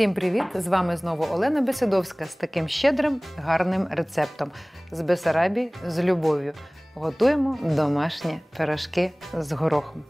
Всім привіт! З вами знову Олена Бесідовська з таким щедрим гарним рецептом з Бесарабі з любов'ю. Готуємо домашні пирожки з горохом.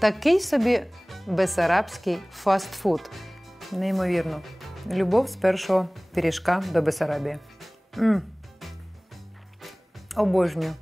Такий собі бесарабський фастфуд. Неймовірно. Любов з першого пиріжка до Бесарабії. М. Обожнюю.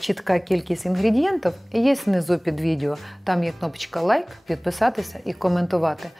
Чітка кількість інгредієнтів є внизу під відео. Там є кнопочка лайк, підписатися і коментувати.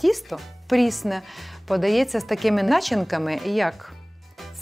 Тісто прісне подається з такими начинками, як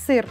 сир,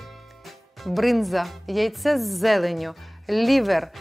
бринза, яйце з зеленю, лівер,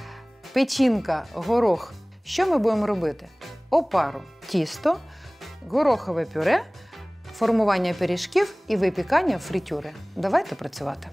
печінка, горох. Що ми будемо робити? Опару, тісто, горохове пюре, формування пиріжків і випікання фритюри. Давайте працювати.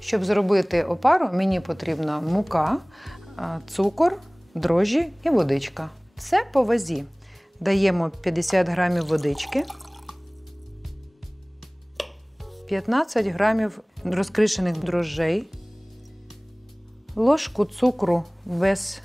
Щоб зробити опару, мені потрібна мука, цукор, дрожжі і водичка. Все по вазі. Даємо 50 грамів водички, 15 грамів розкришених дрожжей, ложку цукру без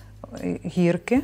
гірки,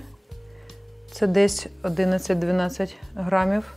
це десь 11-12 грамів,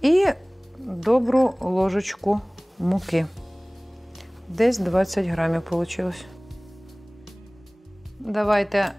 і добру ложечку муки. Десь 20 грамів вийшло. Давайте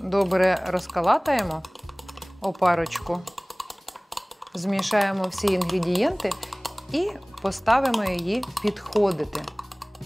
добре розкалатаємо опарочку, змішаємо всі інгредієнти і поставимо її підходити.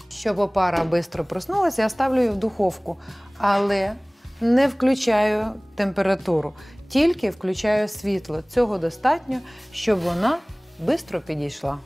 Щоб опара швидко проснулася, я ставлю її в духовку, але не включаю температуру, тільки включаю світло. Цього достатньо, щоб вона швидко підійшла.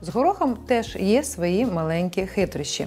З горохом теж є свої маленькі хитрощі.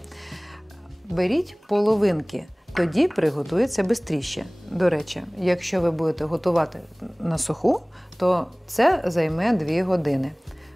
Беріть половинки, тоді приготується швидше. До речі, якщо ви будете готувати на суху, то це займе 2 години.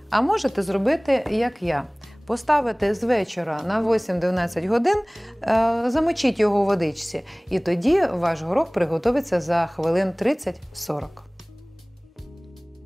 А можете зробити, як я. Поставити з вечора на 8-12 годин, е, замочіть його у водичці, і тоді ваш горох приготується за хвилин 30-40.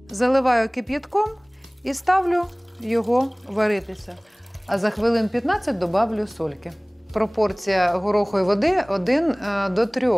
Заливаю кип'ятком і ставлю його варитися. А за хвилин 15 добавлю сольки. Пропорція гороху і води 1 до 3.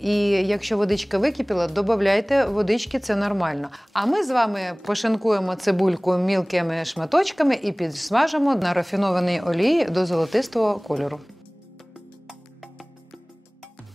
І якщо водичка википіла, додавайте водички, це нормально. А ми з вами пошинкуємо цибульку мілкими шматочками і підсмажимо на рафінованій олії до золотистого кольору.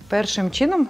Першим чином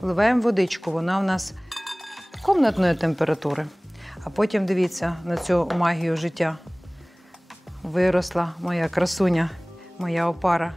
вливаємо водичку. Вона у нас комнатної температури. А потім дивіться на цю магію життя. Виросла моя красуня, моя опара.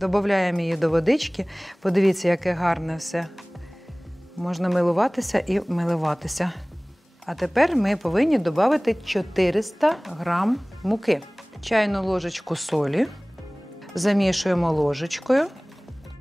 Додаємо її до водички. Подивіться, яке гарне все. Можна милуватися і милуватися. А тепер ми повинні додати 400 грам муки, чайну ложечку солі. Замішуємо ложечкою.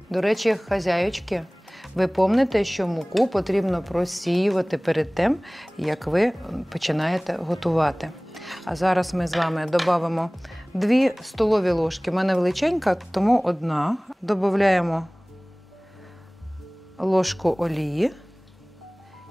До речі, хазяючки, ви помните, що муку потрібно просіювати перед тим, як ви починаєте готувати. А зараз ми з вами додамо 2 столові ложки. У мене величенька, тому одна. Додаємо ложку олії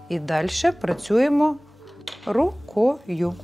і далі працюємо рукою.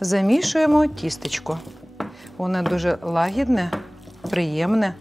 Замішуємо тістечко. Воно дуже лагідне, приємне,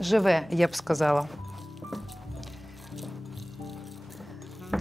живе, я б сказала.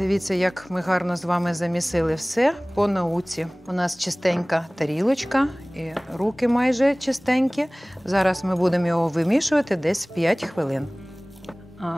Дивіться, як ми гарно з вами замісили все по науці. У нас чистенька тарілочка і руки майже чистенькі. Зараз ми будемо його вимішувати десь 5 хвилин.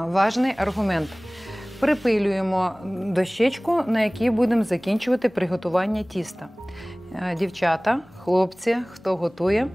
Важний аргумент. Припилюємо дощечку, на якій будемо закінчувати приготування тіста. Е, Дівчата, хлопці, хто готує,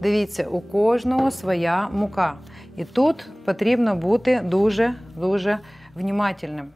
дивіться, у кожного своя мука. І тут потрібно бути дуже-дуже внімательним.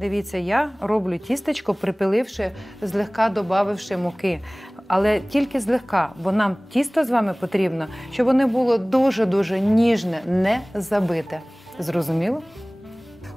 Дивіться, я роблю тістечко, припиливши, злегка додавши муки. Але тільки злегка, бо нам тісто з вами потрібно, щоб воно було дуже-дуже ніжне, не забите. Зрозуміло?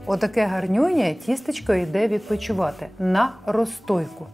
Отаке гарнюнє тістечко йде відпочивати на розстойку.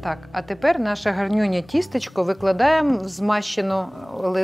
Так, а тепер наше гарнюнє тістечко викладаємо в змащену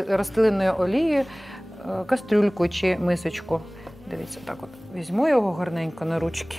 рослинною олією е, кастрюльку чи мисочку. Дивіться, так от візьму його гарненько на ручки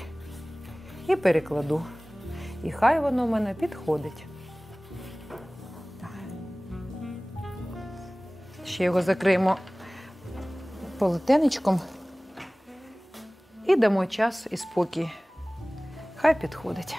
і перекладу. І хай воно в мене підходить. Ще його закриємо полотенечком і дамо час і спокій Хай підходить.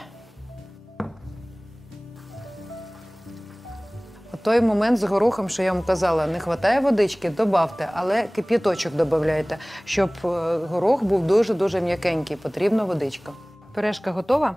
Той момент з горохом, що я вам казала, не вистачає водички, додавте, але кип'яточок додавайте, щоб е, горох був дуже-дуже м'якенький. Потрібна водичка. Пюрешка готова.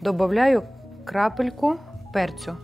Додаю крапельку перцю.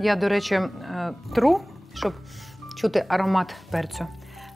Я, до речі, е, тру, щоб чути аромат перцю.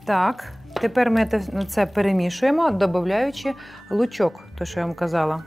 Так, тепер ми це перемішуємо, додаючи лучок, то що я вам казала.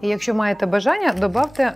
І якщо маєте бажання, додавте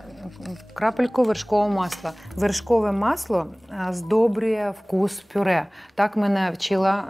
крапельку вершкового масла. Вершкове масло здобрює вкус пюре. Так мене вчила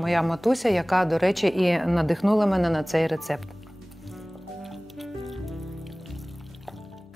моя матуся, яка, до речі, і надихнула мене на цей рецепт.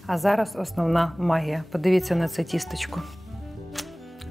А зараз основна магія. Подивіться на це тістечко.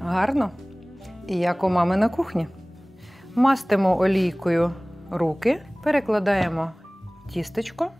Гарно. І як у мами на кухні. Мастимо олійкою руки, перекладаємо тістечко.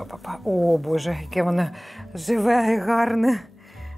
О-па-па. О, Боже, яке воно живе і гарне.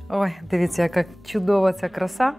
Ой, дивіться, яка чудова ця краса.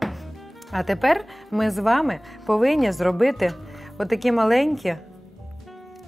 А тепер ми з вами повинні зробити отакі маленькі,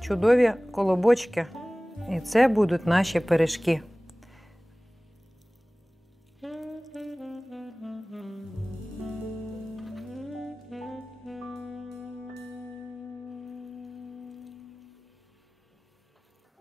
чудові колобочки. І це будуть наші пиріжки.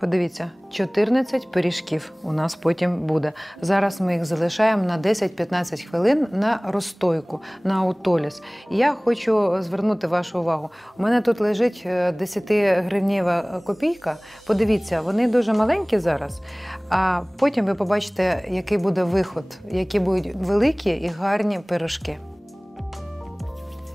Подивіться, 14 пиріжків у нас потім буде. Зараз ми їх залишаємо на 10-15 хвилин на розстойку, на аутоліс. І я хочу звернути вашу увагу. У мене тут лежить 10-гривнєва копійка. Подивіться, вони дуже маленькі зараз, а потім ви побачите, який буде виход, які будуть великі і гарні пиріжки.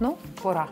Ну, пора.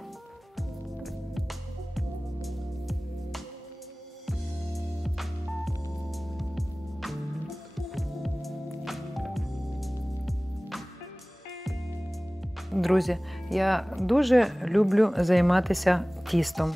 Друзі, я дуже люблю займатися тістом.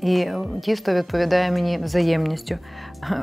І тісто відповідає мені взаємністю.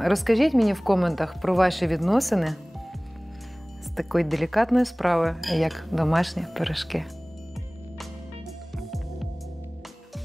Розкажіть мені в коментах про ваші відносини з такою делікатною справою, як домашні пиріжки.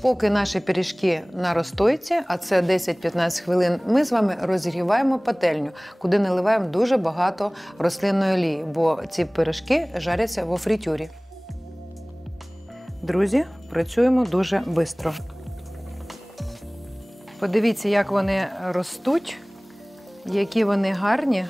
Поки наші пиріжки на розстойці, а це 10-15 хвилин, ми з вами розігріваємо пательню, куди наливаємо дуже багато рослинної олії, бо ці пиріжки жаряться во фритюрі. Друзі, працюємо дуже швидко. Подивіться, як вони ростуть, які вони гарні.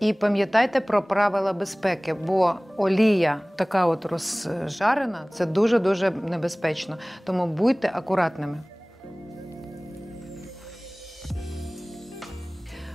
І пам'ятайте про правила безпеки, бо олія така от розжарена це дуже-дуже небезпечно. Тому будьте акуратними.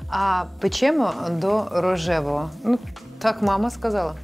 А печемо до рожевого. Ну, так мама сказала.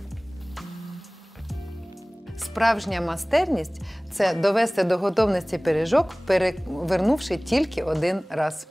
Справжня майстерність це довести до готовності пиріжок, перевернувши тільки один раз.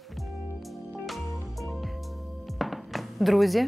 Друзі,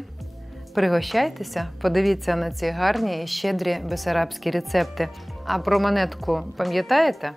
пригощайтеся, подивіться на ці гарні і щедрі бесарабські рецепти. А про монетку пам'ятаєте?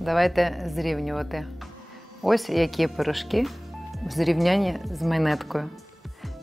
Давайте зрівнювати. Ось які пирожки в зрівнянні з монеткою.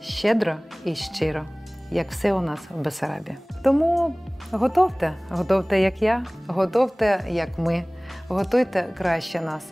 Щедро і щиро, як все у нас в Бесарабі. Тому готовте, готовте, як я, готовте, як ми, готуйте краще нас.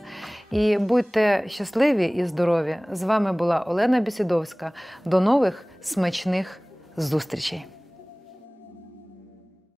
І будьте щасливі і здорові. З вами була Олена Бісідовська. До нових смачних зустрічей!